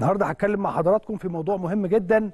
النهارده هتكلم مع حضراتكم في موضوع مهم جدا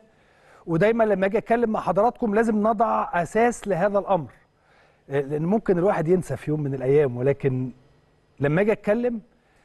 ودايما لما أجي أتكلم مع حضراتكم لازم نضع أساس لهذا الأمر. لأن ممكن الواحد ينسى في يوم من الأيام ولكن لما أجي أتكلم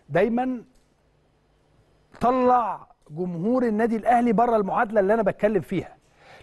دايما طلع جمهور النادي الأهلي بره المعادلة اللي أنا بتكلم فيها.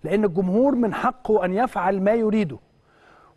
لأن الجمهور من حقه أن يفعل ما يريده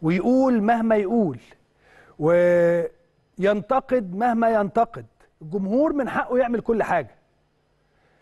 ويقول مهما يقول وينتقد مهما ينتقد. الجمهور من حقه يعمل كل حاجة.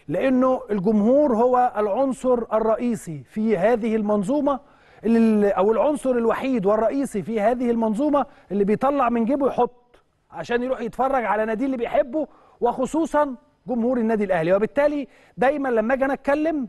لأنه الجمهور هو العنصر الرئيسي في هذه المنظومة اللي أو العنصر الوحيد والرئيسي في هذه المنظومة اللي بيطلع من جيبه يحط عشان يروح يتفرج على نادي اللي بيحبه وخصوصا جمهور النادي الأهلي. وبالتالي دايما لما أجي أنا أتكلم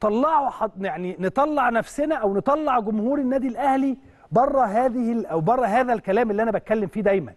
طلعوا يعني نطلع نفسنا أو نطلع جمهور النادي الأهلي بره هذه أو بره هذا الكلام اللي أنا بتكلم فيه دايما.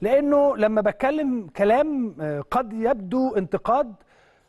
لأنه لما بتكلم كلام قد يبدو انتقاد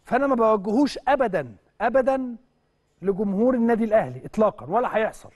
فأنا ما بوجهوش ابدا ابدا لجمهور النادي الأهلي اطلاقا ولا هيحصل.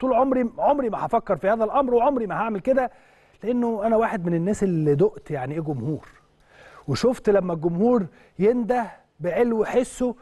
طول عمري عمري ما هفكر في هذا الأمر وعمري ما هعمل كده لأنه أنا واحد من الناس اللي دقت يعني إيه جمهور. وشفت لما الجمهور ينده بعلو حسه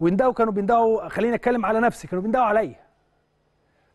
ويندهوا كانوا بيندهوا خليني أتكلم على نفسي كانوا بيندهوا عليا.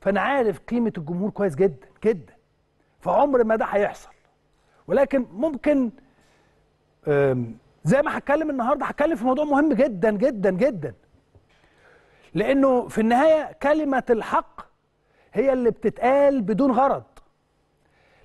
فأنا عارف قيمة الجمهور كويس جدا جدا. فعمر ما ده هيحصل. ولكن ممكن زي ما هتكلم النهارده هتكلم في موضوع مهم جدا جدا جدا. لأنه في النهاية كلمة الحق هي اللي بتتقال بدون غرض.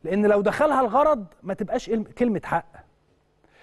لأن لو دخلها الغرض ما تبقاش كلمة حق.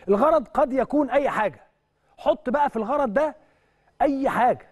الغرض قد يكون أي حاجة. حط بقى في الغرض ده أي حاجة.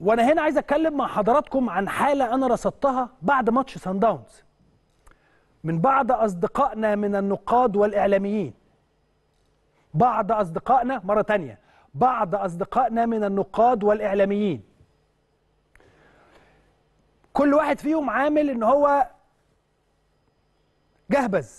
وأنا هنا عايز أتكلم مع حضراتكم عن حالة أنا رصدتها بعد ماتش سان داونز. من بعض أصدقائنا من النقاد والإعلاميين. بعض أصدقائنا مرة تانية بعض أصدقائنا من النقاد والإعلاميين. كل واحد فيهم عامل إن هو جهبذ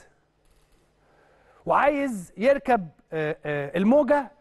وعايز يركب الموجة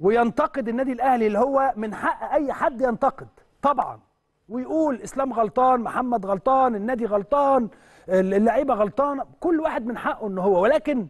وينتقد النادي الأهلي اللي هو من حق أي حد ينتقد طبعا. ويقول إسلام غلطان محمد غلطان النادي غلطان اللعيبة غلطانة كل واحد من حقه إن هو ولكن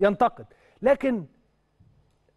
ينتقد. لكن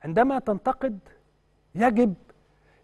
عندما تنتقد يجب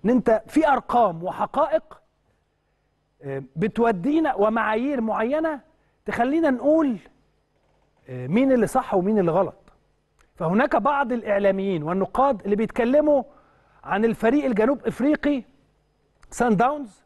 إن أنت في أرقام وحقائق بتودينا ومعايير معينة تخلينا نقول مين اللي صح ومين اللي غلط. فهناك بعض الإعلاميين والنقاد اللي بيتكلموا عن الفريق الجنوب إفريقي سان داونز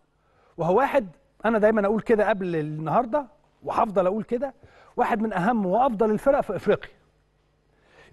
وهو واحد أنا دايما أقول كده قبل النهارده وهفضل أقول كده واحد من أهم وأفضل الفرق في إفريقيا.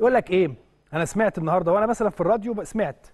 يقول لك إيه؟ أنا سمعت النهارده وأنا مثلا في الراديو سمعت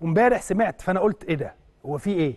وإمبارح سمعت فأنا قلت إيه ده؟ هو في إيه؟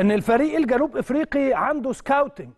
إن الفريق الجنوب إفريقي عنده سكاوتنج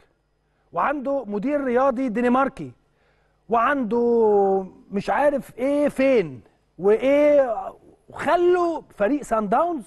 وعنده مدير رياضي دنماركي وعنده مش عارف إيه فين وإيه وخلوا فريق سان داونز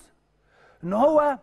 إن هو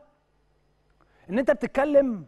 إن أنت بتتكلم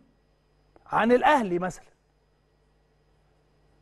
عن الأهلي مثلا.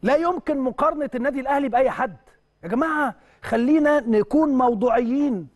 لا يمكن مقارنة النادي الأهلي بأي حد. يا جماعة خلينا نكون موضوعيين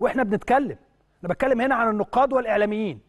وإحنا بنتكلم. أنا بتكلم هنا عن النقاد والإعلاميين.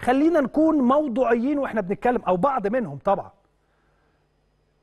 خلينا نكون موضوعيين وإحنا بنتكلم أو بعض منهم طبعا.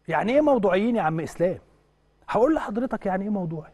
يعني إيه موضوعيين يا عم إسلام؟ هقول لحضرتك يعني إيه موضوعي.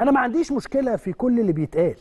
أنا ما عنديش مشكلة في كل اللي بيتقال.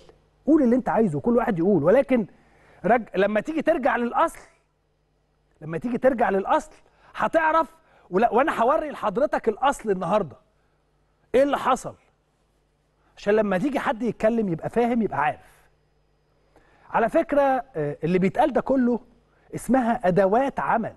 قول اللي أنت عايزه كل واحد يقول. ولكن رج... لما تيجي ترجع للأصل لما تيجي ترجع للأصل هتعرف ولا... وأنا هوري لحضرتك الأصل النهارده. إيه اللي حصل؟ عشان لما تيجي حد يتكلم يبقى فاهم يبقى عارف. على فكرة اللي بيتقال ده كله اسمها أدوات عمل.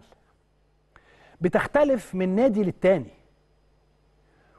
بتختلف من نادي للتاني.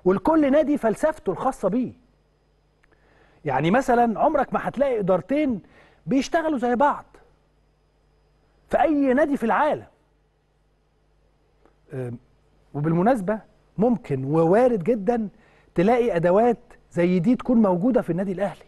ولكل نادي فلسفته الخاصة بيه. يعني مثلا عمرك ما هتلاقي إدارتين بيشتغلوا زي بعض. في أي نادي في العالم. وبالمناسبة ممكن ووارد جدا تلاقي أدوات زي دي تكون موجودة في النادي الأهلي.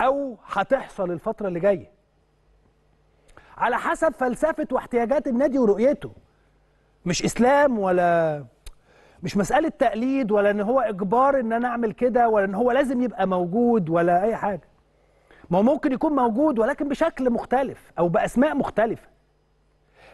أو هتحصل الفترة اللي جاية. على حسب فلسفة واحتياجات النادي ورؤيته. مش إسلام ولا مش مسألة تقليد ولا إن هو إجبار إن أنا أعمل كده ولا إن هو لازم يبقى موجود ولا أي حاجة. ما هو ممكن يكون موجود ولكن بشكل مختلف أو بأسماء مختلفة.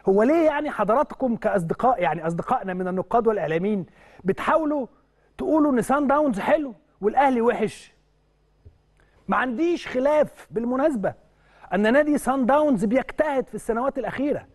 هو ليه يعني حضراتكم كأصدقاء يعني أصدقائنا من النقاد والإعلاميين بتحاولوا تقولوا إن سان داونز حلو والأهلي وحش؟ ما عنديش خلاف بالمناسبة أن نادي سان داونز بيجتهد في السنوات الأخيرة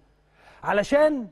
علشان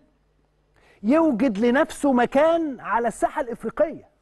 يوجد لنفسه مكان على الساحة الإفريقية.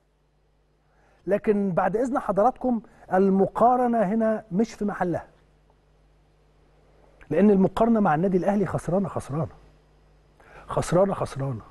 لكن بعد إذن حضراتكم المقارنة هنا مش في محلها. لأن المقارنة مع النادي الأهلي خسرانة خسرانة. خسرانة خسرانة.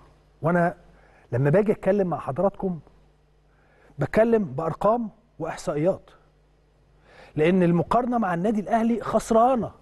وأنا لما باجي أتكلم مع حضراتكم بتكلم بأرقام وإحصائيات. لأن المقارنة مع النادي الأهلي خسرانة.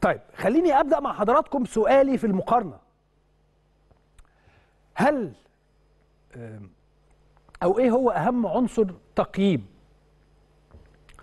طيب خليني أبدأ مع حضراتكم سؤالي في المقارنة. هل أو إيه هو أهم عنصر تقييم؟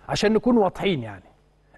عشان نكون واضحين يعني.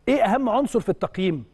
إيه أهم عنصر في التقييم؟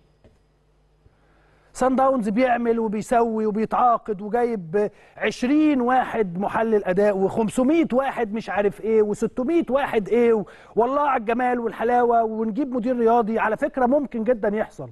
سان داونز بيعمل وبيسوي وبيتعاقد وجايب 20 واحد محلل أداء و500 واحد مش عارف إيه و600 واحد إيه و- والله على الجمال والحلاوة ونجيب مدير رياضي. على فكرة ممكن جدا يحصل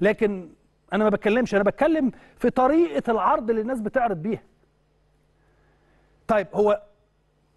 لكن أنا ما بتكلمش أنا بتكلم في طريقة العرض اللي الناس بتعرض بيها. طيب هو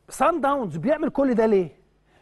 سان داونز بيعمل كل ده ليه؟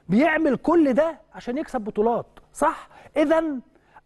بيعمل كل ده عشان يكسب بطولات صح؟ اذا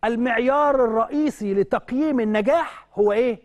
المعيار الرئيسي لتقييم النجاح هو إيه؟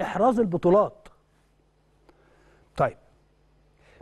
إحراز البطولات. طيب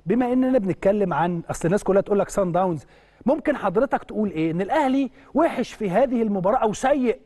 بما إننا بنتكلم عن أصل الناس كلها تقول لك سان داونز ممكن حضرتك تقول إيه؟ إن الأهلي وحش في هذه المباراة أو سيء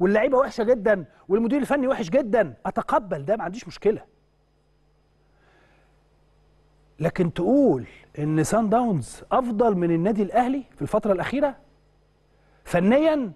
واللعيبة وحشة جدا والمدير الفني وحش جدا أتقبل ده؟ ما عنديش مشكلة. لكن تقول إن سان داونز أفضل من النادي الأهلي في الفترة الأخيرة؟ فنيا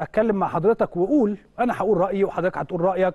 أتكلم مع حضرتك وأقول أنا هقول رأيي وحضرتك هتقول رأيك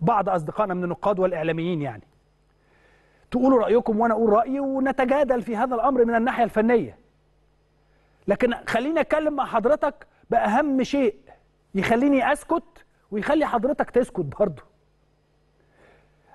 بعض أصدقائنا من النقاد والإعلاميين يعني. تقولوا رأيكم وأنا أقول رأيي ونتجادل في هذا الأمر من الناحية الفنية. لكن خليني أتكلم مع حضرتك بأهم شيء يخليني أسكت ويخلي حضرتك تسكت برضه.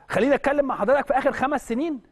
خليني أتكلم مع حضرتك في آخر خمس سنين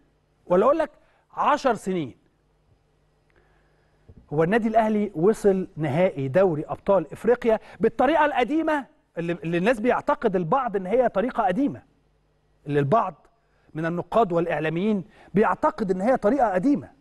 ولا أقول لك عشر سنين. هو النادي الأهلي وصل نهائي دوري أبطال إفريقيا بالطريقة القديمة اللي, اللي الناس بيعتقد البعض إن هي طريقة قديمة. اللي البعض من النقاد والإعلاميين بيعتقد إن هي طريقة قديمة.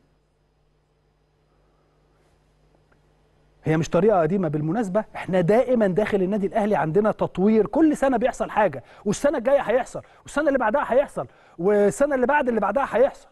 هي مش طريقة قديمة بالمناسبة إحنا دائما داخل النادي الأهلي عندنا تطوير. كل سنة بيحصل حاجة والسنة الجاية هيحصل والسنة اللي بعدها هيحصل والسنة اللي بعد اللي بعدها هيحصل.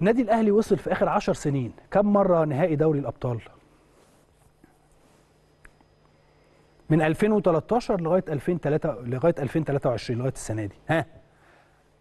النادي الأهلي وصل في آخر عشر سنين. كم مرة نهائي دوري الأبطال؟ من 2013 لغاية 2003 لغاية 2023 لغاية السنة دي. ها؟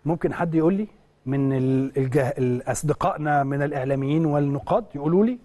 ممكن حد يقول لي من ال- الجه... اصدقائنا من الإعلاميين والنقاد يقولوا لي؟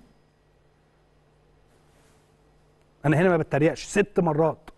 أنا هنا ما بتريقش. ست مرات.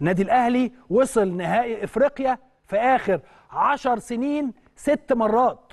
النادي الأهلي وصل نهائي إفريقيا في آخر عشر سنين ست مرات.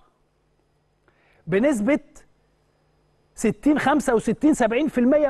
بنسبة 60 65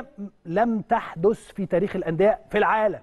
70% لم تحدث في تاريخ الأندية في العالم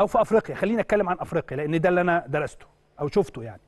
أو في أفريقيا. خلينا أتكلم عن أفريقيا لأن ده اللي أنا درسته أو شفته يعني.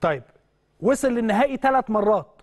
طيب وصل للنهائي ثلاث مرات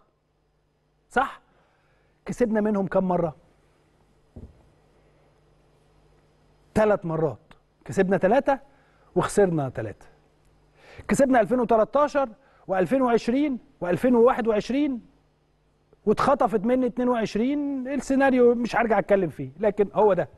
صح؟ كسبنا منهم كم مرة؟ ثلاث مرات. كسبنا ثلاثة وخسرنا ثلاثة. كسبنا 2013 و2020 و2021 واتخطفت مني 22 السيناريو مش هرجع أتكلم فيه لكن هو ده.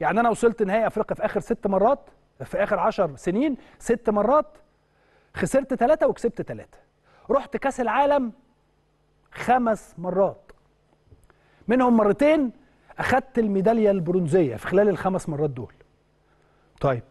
يعني أنا وصلت نهائي أفريقيا في آخر ست مرات في آخر عشر سنين ست مرات خسرت ثلاثة وكسبت ثلاثة رحت كأس العالم خمس مرات. منهم مرتين أخدت الميدالية البرونزية في خلال الخمس مرات دول. طيب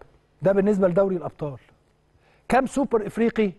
ده بالنسبة لدوري الأبطال. كم سوبر إفريقي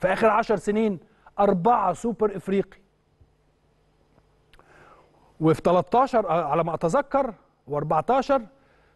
في آخر عشر سنين أربعة سوبر إفريقي. وفي 13 آه، على ما أتذكر و14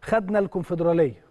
خدنا الكونفدرالية.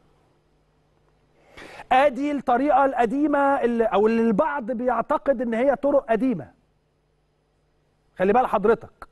أدي الطريقة القديمة اللي أو اللي البعض بيعتقد إن هي طرق قديمة. خلي بال حضرتك.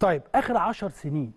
طيب آخر عشر سنين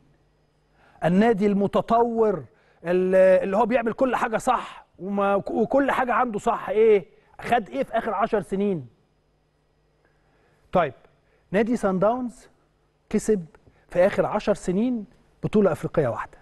النادي المتطور اللي هو بيعمل كل حاجة صح وكل حاجة عنده صح إيه؟ خد إيه في آخر عشر سنين؟ طيب نادي سان داونز كسب في آخر عشر سنين بطولة أفريقية واحدة.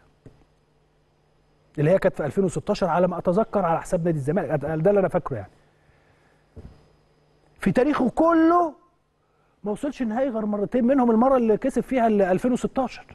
اللي هي كانت في 2016 على ما أتذكر على حساب نادي الزمالك. ده اللي أنا فاكره يعني. في تاريخه كله ما وصلش النهائي غير مرتين منهم المرة اللي كسب فيها ال 2016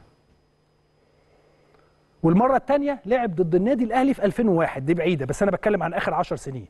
والمرة الثانية لعب ضد النادي الأهلي في 2001 دي بعيدة بس أنا بتكلم عن آخر 10 سنين.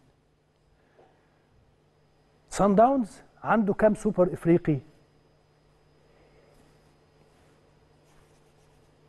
سان داونز عنده كام سوبر إفريقي؟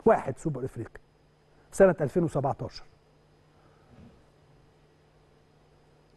واحد سوبر إفريقي. سنة 2017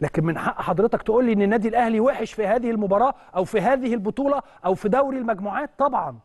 لكن من حق حضرتك تقول لي إن النادي الأهلي وحش في هذه المباراة أو في هذه البطولة أو في دوري المجموعات؟ طبعا.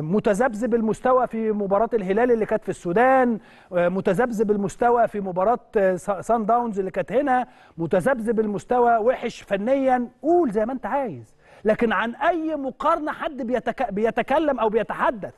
متذبذب المستوى في مباراة الهلال اللي كانت في السودان آه، متذبذب المستوى في مباراة آه، سان داونز اللي كانت هنا متذبذب المستوى وحش فنيا قول زي ما انت عايز. لكن عن أي مقارنة حد بيتك... بيتكلم أو بيتحدث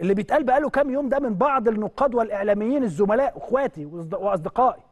اللي بيتقال بقاله كام يوم ده من بعض النقاد والإعلاميين الزملاء إخواتي وأصدقائي.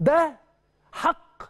ده حق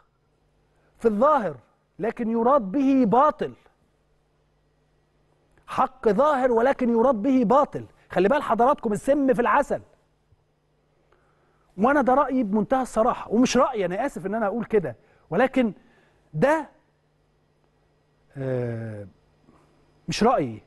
في الظاهر لكن يراد به باطل. حق ظاهر ولكن يراد به باطل. خلي بال حضراتكم السم في العسل. وأنا ده رأيي بمنتهى الصراحة ومش رأيي أنا آسف إن أنا أقول كده. ولكن ده آه، مش رأيي.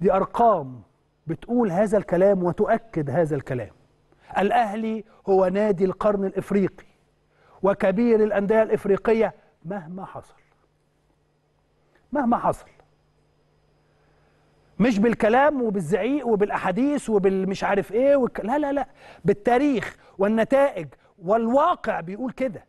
دي أرقام بتقول هذا الكلام وتؤكد هذا الكلام. الأهلي هو نادي القرن الإفريقي وكبير الأندية الإفريقية مهما حصل. مهما حصل. مش بالكلام وبالزعيق وبالأحاديث وبالمش عارف إيه والك... لا لا لا بالتاريخ والنتائج والواقع بيقول كده.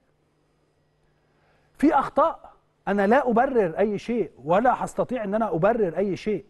في أخطاء أنا لا أبرر أي شيء ولا هستطيع إن أنا أبرر أي شيء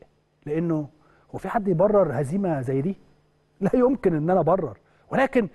لأنه هو في حد يبرر هزيمة زي دي؟ لا يمكن إن أنا أبرر. ولكن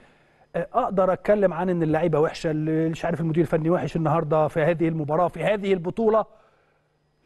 آه، أقدر أتكلم عن إن اللعيبة وحشة مش عارف المدير الفني وحش النهارده في هذه المباراة في هذه البطولة.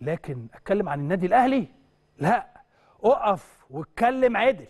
لكن أتكلم عن النادي الأهلي؟ لا. اقف واتكلم عدل.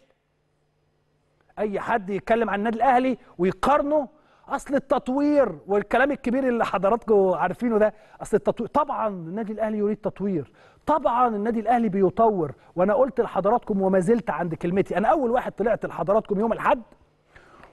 اي حد يتكلم عن النادي الاهلي ويقارنه اصل التطوير والكلام الكبير اللي حضراتكم عارفينه ده اصل التطوير طبعا النادي الاهلي يريد تطوير. طبعا النادي الاهلي بيطور. وأنا قلت لحضراتكم وما زلت عند كلمتي. أنا اول واحد طلعت لحضراتكم يوم الاحد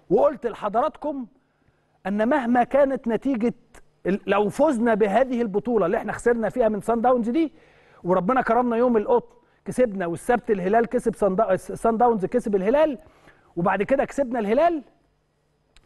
وقلت لحضراتكم ان مهما كانت نتيجة لو فزنا بهذه البطولة اللي إحنا خسرنا فيها من سان داونز دي وربنا كرمنا يوم القطن كسبنا والسبت الهلال كسب سان دا- سان داونز كسب الهلال وبعد كده كسبنا الهلال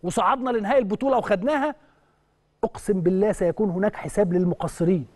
وصعدنا لنهائي البطولة وخدناها أقسم بالله سيكون هناك حساب للمقصرين.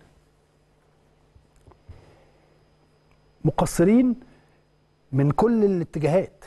مقصرين من كل الاتجاهات.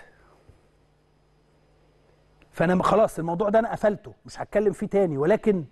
فأنا خلاص الموضوع ده أنا قفلته مش هتكلم فيه تاني ولكن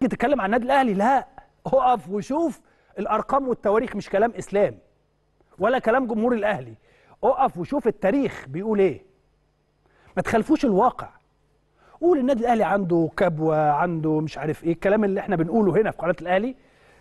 تيجي تتكلم عن النادي الأهلي؟ لا. أقف وشوف الأرقام والتواريخ مش كلام إسلام. ولا كلام جمهور الأهلي. اقف وشوف التاريخ بيقول إيه. ما تخالفوش الواقع. قول النادي الأهلي عنده كبوة عنده مش عارف إيه الكلام اللي إحنا بنقوله هنا في قناة الأهلي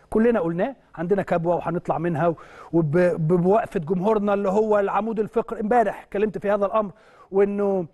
كلنا قلناه. عندنا كبوة وهنطلع منها وبوقفه جمهورنا اللي هو العمود الفقري. إمبارح اتكلمت في هذا الأمر وإنه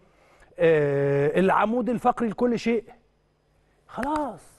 آه العمود الفقري لكل شيء. خلاص.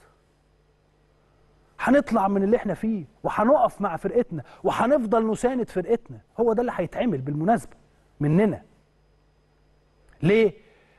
هنطلع من اللي إحنا فيه وهنقف مع فرقتنا وهنفضل نساند فرقتنا. هو ده اللي هيتعمل بالمناسبة مننا. ليه؟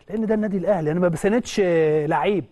لأن ده النادي الأهلي. أنا ما بساندش لعيب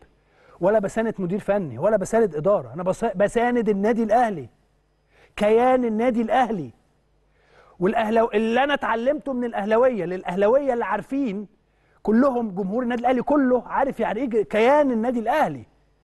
ولا بساند مدير فني ولا بساند إدارة. أنا بس- بساند النادي الأهلي. كيان النادي الأهلي. والاهلاو اللي أنا اتعلمته من الأهلاوية للأهلاوية اللي عارفين كلهم جمهور النادي الأهلي كله عارف يعني إيه كيان النادي الأهلي.